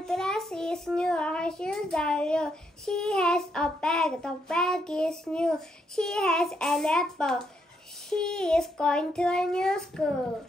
Dress is new. Her shoes are new. She has a bag. The bag is new. She has an apple. She is going to a new school.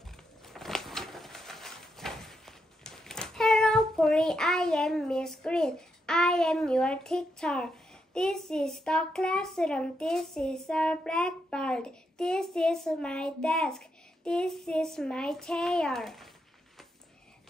Hello, Polly. I am Miss Green. I am your teacher. This is the classroom. This is a blackboard. This is my desk. This is my chair.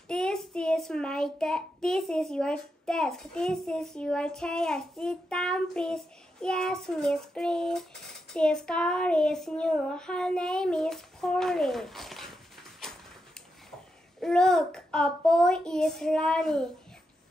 This is my desk. this is your desk. This is your chair. Sit down, please. Yes, Miss Green. This girl is new. Her name is Polly. Look, a boy is running.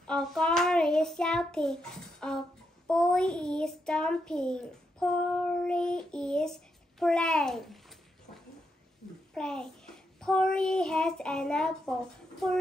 A girl is shouting. A boy is jumping. Polly is playing. Play. Polly has an apple. Polly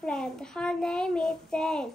friend. Her name is Jane.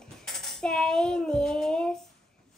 Jane is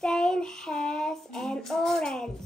Jane has an orange.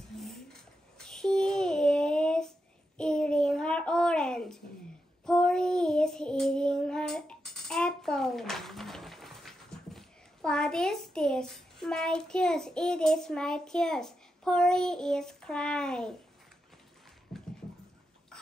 She is eating her orange. Polly is eating her apple. What is this? My tears. It is my tears. Polly is crying.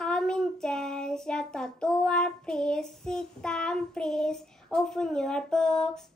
Come in, Jane. Shut the door, please. Sit down, please. Open your books.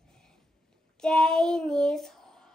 Jane is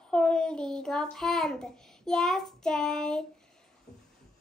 holding up hand. Yes, Jane.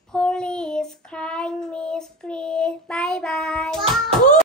Polly is crying,